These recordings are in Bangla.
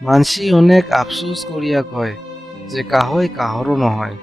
মানসি অনেক আফসোস করিয়া কয় যে কাহয় কাহরও নহয়।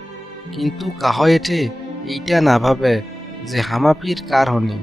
কিন্তু কাহয় এঠে এইটা না ভাবে যে হামাপির কার হনি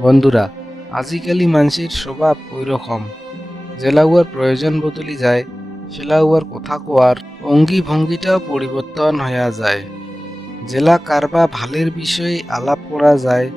বন্ধুরা, আজিকালি মানুষের স্বভাব ওই রকম জেলাউয়ার প্রয়োজন বদলি যায় সেলাউয়ার কথা কোয়ার অঙ্গি ভঙ্গিটাও পরিবর্তন হইয়া যায়। জেলা কারবা ভালের বিষয়ে আলাপ করা যায়,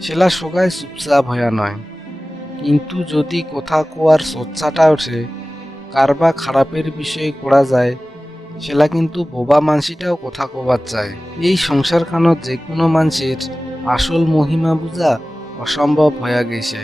সেলা সগায় চুপচাপ হইয়া নয়। কিন্তু যদি কথা কোয়ার সচ্ছাটা ওঠে কারবা খারাপের বিষয়ে করা যায়, সেলা কিন্তু বোবা মানসিটাও কথা কবার চায় এই সংসারখানত যে কোনো মানুষের আসল মহিমা বুঝা অসম্ভব হইয়া গেছে।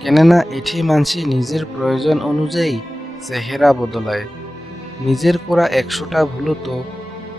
কেননা এটি মানসি নিজের প্রয়োজন অনুযায়ী চেহারা বদলায়। নিজের করা একশোটা ভুলতো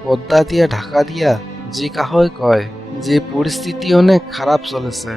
পদ্মা দিয়া, ঢাকা দিয়া যে কাহয় কয় যে পরিস্থিতি অনেক খারাপ চলেছে।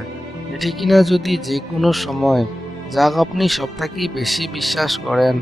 এটি কিনা যদি যে কোনো সময় যাক আপনি সবথেকে বেশি বিশ্বাস করেন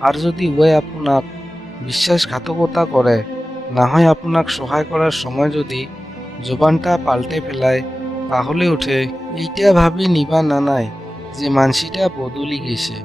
আর যদি ওই আপনাক বিশ্বাসঘাতকতা করে না হয় আপনাক সহায় করার সময় যদি জোবানটা পাল্টে ফেলায়, তাহলে উঠে এইটা ভাবি নিবা না নাই যে মানসিটা বদলি গেছে।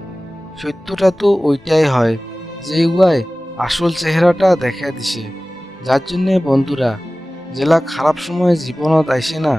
সত্যটা তো ওইটাই হয় যে উয়াই আসল চেহারাটা দেখা দিছে। যার জন্যে বন্ধুরা জেলা খারাপ সময় জীবনত আইসে না,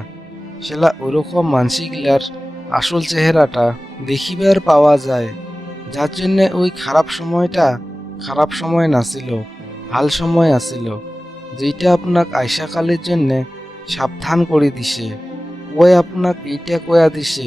সেলা ওইরকম মানসিকলার আসল চেহারাটা দেখিবার পাওয়া যায়। যার জন্যে ওই খারাপ সময়টা খারাপ সময় নাছিল, ভালো সময় আছিল যেটা আপনাক আইসাকালের জন্যে সাবধান করে দিছে। ওই আপনাক এইটা কয়া দিছে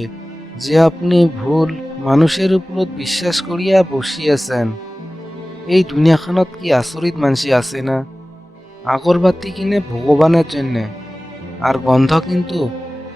যে আপনি ভুল মানুষের উপরত বিশ্বাস করিয়া বসিয়াছেন। এই দুনিয়াখানত কি আচরিত মানসি আছে না? আগরবাতি কিনে ভগবানের জন্যে, আর গন্ধ কিন্তু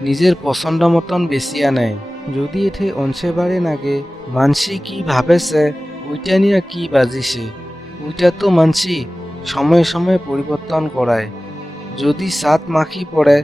নিজের পছন্দ মতন বেচিয়া নেয়। যদি এঠে বাড়ে নাগে, মানসি কি ভাবেছে, ওইটা নিয়ে কি বাজিছে? ওইটা তো মানসি সময়ে সময়ে পরিবর্তন করায় যদি সাত মাখি পড়ে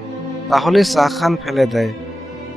তাহলে চা খান ফেলে দেয়।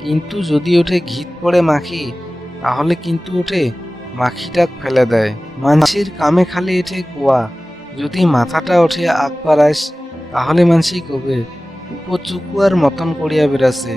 কিন্তু যদি ওঠে ঘিত পড়ে মাখি, তাহলে কিন্তু ওঠে মাখিটাক ফেলে দেয়। মানসির কামে খালি এঠে কুয়া যদি মাথাটা ওঠে আগ পারাইস তাহলে মানসি কবে? উপচুকুয়ার মতন করিয়া বেড়াছে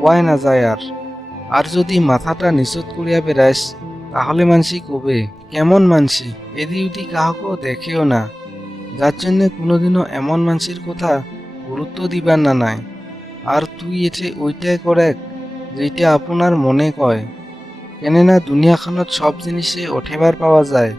ওয়াই না যায় আর আর যদি মাথাটা নিচত করিয়া বেড়াইস, তাহলে মানসি কবে? কেমন মানসি? এদি উদি কাহকেও দেখেও না। যার জন্যে কোনোদিনও এমন মানসির কথা গুরুত্ব দিবার না নাই। আর তুই এঠে ওইটাই করে যেটা আপনার মনে কয়। কেননা দুনিয়াখানত সব জিনিসে ওঠেবার পাওয়া যায়।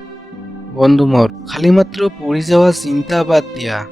বন্ধু মোর খালি মাত্র পড়ি যাওয়া চিন্তা বাদ দিয়া।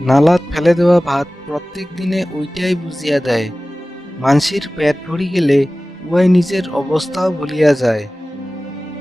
নালাত ফেলে দেওয়া ভাত প্রত্যেক দিনে ওইটাই বুঝিয়া দেয়। মানসির পেট ভরি গেলে উহাই নিজের অবস্থাও ভুলিয়া যায়।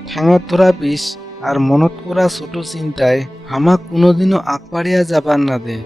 ঠেঙত ধরা বিষ আর মনত করা ছোট চিন্তায় হামাক কোনোদিনও আগবাড়িয়া যাবার না দে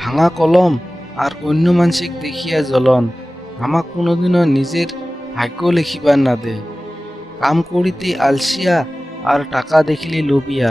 ভাঙা কলম আর অন্য মানসিক দেখিয়া জ্বলন আমাক কোনোদিনও নিজের ভাগ্য লেখিবার না দে কাম করিতে আলসিয়া আর টাকা দেখিলে লোভিয়া,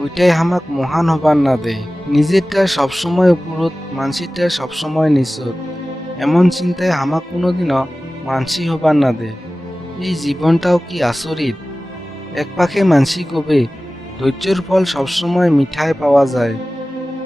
ওইটাই হামাক মহান হবার না দে নিজেরটা সবসময় উপরত, মানসিরটা সবসময় নিচত। এমন চিন্তায় হামাক কোনোদিনও মানসি হবার না দে এই জীবনটাও কি আচরিত এক পাখে মানসি কবে ধৈর্যের ফল সবসময় মিঠাই পাওয়া যায়।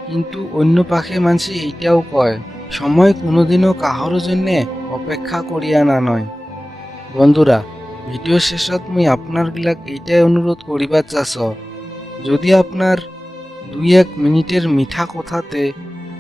কিন্তু অন্য পাখে মানসি এইটাও কয়, সময় কোনোদিনও কাহর জন্যে অপেক্ষা করিয়া না নয় বন্ধুরা, ভিডিও শেষত মুই আপনার গিলাক এইটাই অনুরোধ করিবার চাষ যদি আপনার দুই এক মিনিটের মিঠা কথাতে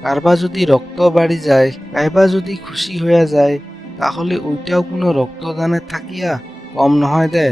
কারবা যদি রক্ত বাড়ি যায়, কাইবা যদি খুশি হইয়া যায়, তাহলে ওইটাও কোনো রক্তদানের থাকিয়া কম নহয় দে।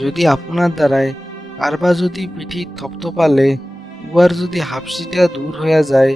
যদি আপনার দ্বারায় কারবা যদি পিঠি থপথপালে উয়ার যদি হাফসিটা দূর হইয়া যায়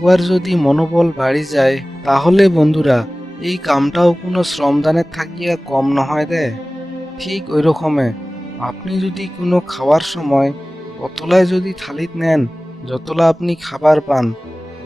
উয়ার যদি মনোবল বাড়ি যায়, তাহলে বন্ধুরা এই কামটাও কোনো শ্রমদানের থাকিয়া কম নহয় দে। ঠিক ওই রকমে আপনি যদি কোনো খাওয়ার সময় কতলায় যদি থালিত নেন, যতলা আপনি খাবার পান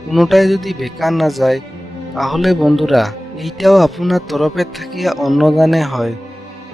কোনোটাই যদি বেকার না যায়, তাহলে বন্ধুরা, এইটাও আপনার তরফের থাকিয়া অন্নদানে হয়।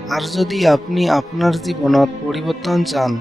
আর যদি আপনি আপনার জীবনত পরিবর্তন চান,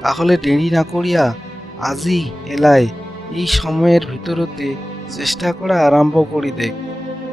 তাহলে দেরি না করিয়া আজি এলাই এই সময়ের ভিতরতে চেষ্টা করা আরম্ভ করি দেখ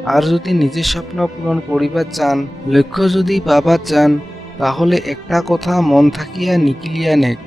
আর যদি নিজের স্বপ্ন পূরণ করিবার চান, লক্ষ্য যদি পাবার চান, তাহলে একটা কথা মন থাকিয়া নিকিলিয়া নেক।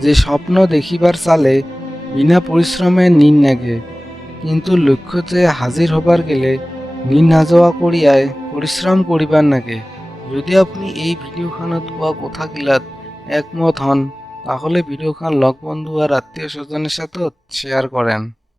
যে স্বপ্ন দেখিবার চালে, বিনা পরিশ্রমে নিন নাগে। কিন্তু লক্ষ্যতে হাজির হবার গেলে নিন না যাওয়া করিয়ায় পরিশ্রম করিবার নাগে। যদি আপনি এই ভিডিওখানত কোৱা কথাগিলাত একমত হন, তাহলে ভিডিওখান লগ বন্ধু আর আত্মীয় স্বজনের সাথে শেয়ার করেন